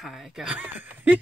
Hi, guys.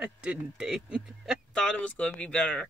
I didn't think. I thought it was going to be better.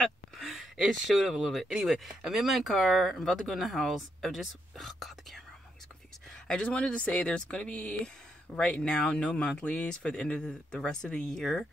it showed up a little bit. Anyway, I'm in my car. I'm about to go in the house. I just, oh god, the camera. I'm always confused. I just wanted to say there's going to be right now no monthlies for the end of the, the rest of the year.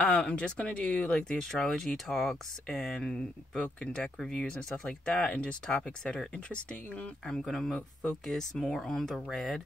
Uh, I'm just gonna do like the astrology talks and book and deck reviews and stuff like that, and just topics that are interesting. I'm gonna mo- focus more on the red,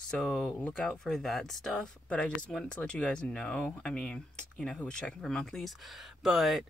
so look out for that stuff. But I just wanted to let you guys know. I mean, you know who was checking for monthlies, but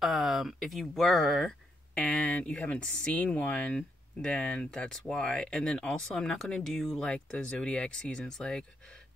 um, if you were and you haven't seen one, then that's why. And then also, I'm not gonna do like the zodiac seasons, like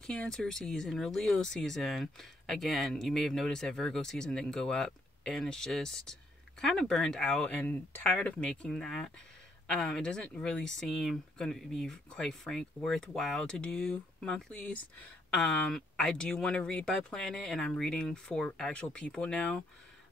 Cancer season or Leo season. Again, you may have noticed that Virgo season didn't go up, and it's just kind of burned out and tired of making that. Um, it doesn't really seem going to be, quite frank, worthwhile to do monthlies. Um, I do want to read by planet, and I'm reading for actual people now.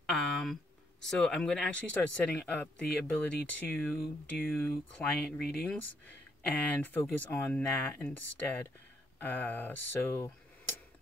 Um, so I'm going to actually start setting up the ability to do client readings and focus on that instead. Uh, so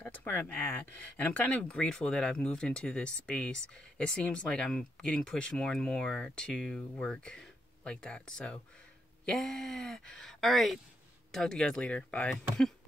that's where I'm at. And I'm kind of grateful that I've moved into this space. It seems like I'm getting pushed more and more to work like that. So, yeah. All right. Talk to you guys later. Bye.